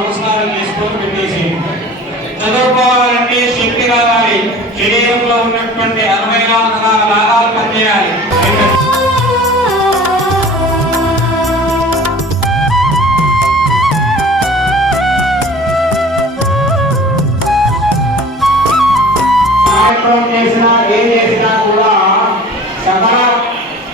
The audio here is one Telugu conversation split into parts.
ఉపస్నానం చేసుకొని పెట్టేసి చదువుకోవాలంటే శక్తి కావాలి. శరీరంలో ఉన్నటువంటి అరవై నాలుగు నాగాలు పనిచేయాలి.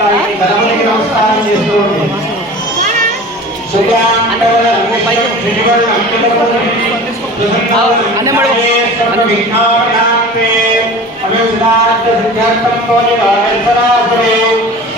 నమస్కారం చేస్తూ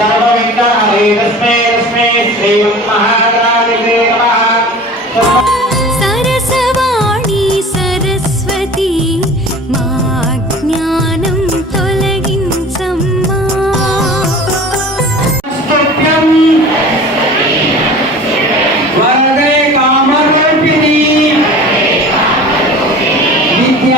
सर्वविघ्नहरे तस्मै तस्मै श्रीमहाराज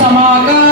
समागा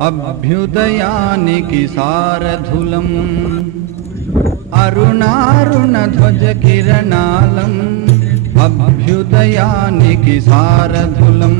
అభ్యుదయానికి సారథులం అరుణారుణ ధ్వజ కిరణాలం అభ్యుదయానికి సారథులం